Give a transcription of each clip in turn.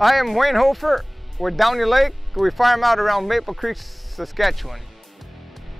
I am Wayne Hofer with Downie Lake. We farm out around Maple Creek, Saskatchewan.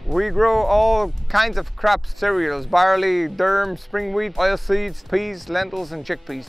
We grow all kinds of crop cereals, barley, durum, spring wheat, oil seeds, peas, lentils, and chickpeas.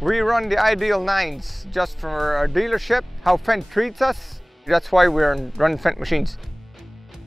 We run the Ideal Nines just for our dealership, how Fendt treats us. That's why we're running Fendt machines.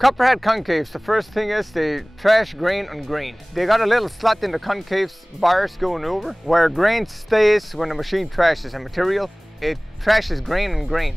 Copperhead concaves, the first thing is they trash grain on grain. They got a little slot in the concaves bars going over where grain stays when the machine trashes a material. It trashes grain on grain.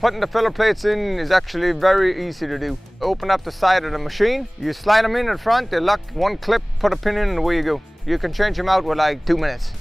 Putting the filler plates in is actually very easy to do. Open up the side of the machine, you slide them in in front, they lock one clip, put a pin in and away you go. You can change them out with like two minutes.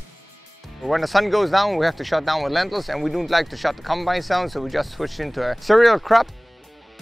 When the sun goes down, we have to shut down with lentils and we don't like to shut the combine down, so we just switched into a cereal crop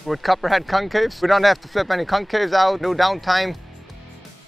with Copperhead concaves. We don't have to flip any concaves out, no downtime.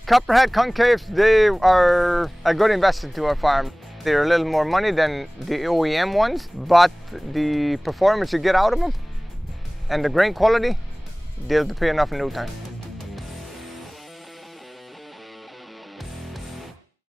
Copperhead concaves, they are a good investment to our farm. They're a little more money than the OEM ones, but the performance you get out of them and the grain quality, they'll be paying off in no time.